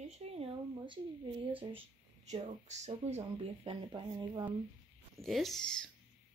Just so you know, most of these videos are jokes, so please don't be offended by any of them. This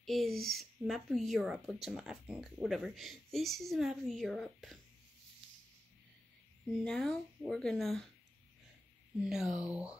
is map of Europe with some African, whatever. This is a map of Europe. Now we're gonna no.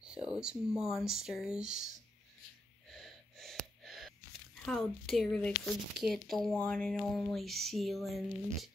So it's monsters. How dare they forget the one and only Sealand?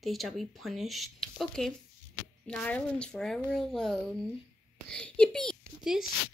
They shall be punished. Okay. Ireland's forever alone. Yippee! This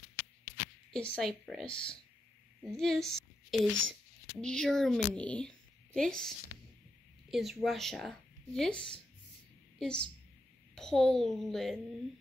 is Cyprus. This is Germany. This is Russia. This is Poland.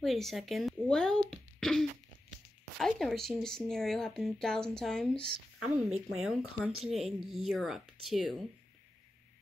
Wait a second. Well, I've never seen this scenario happen a thousand times. I'm gonna make my own continent in Europe too.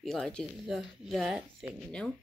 You gotta do the that thing, you know?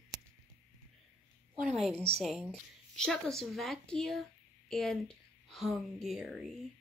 What am I even saying? Czechoslovakia and Hungary.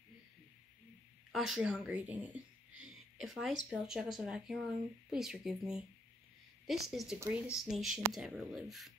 Austria-Hungary, dang it. If I spell Czechoslovakia wrong, please forgive me. This is the greatest nation to ever live.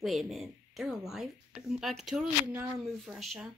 Wait a minute, they're alive? I, can, I totally did not remove Russia.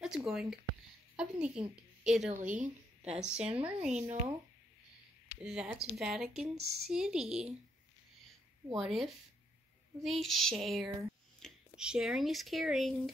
That's going. I've been thinking Italy. That's San Marino. That's Vatican City. What if they share? Sharing is caring.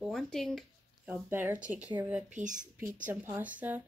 But one thing, y'all better take care of that piece, pizza and pasta,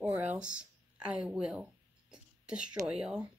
or else I will destroy y'all.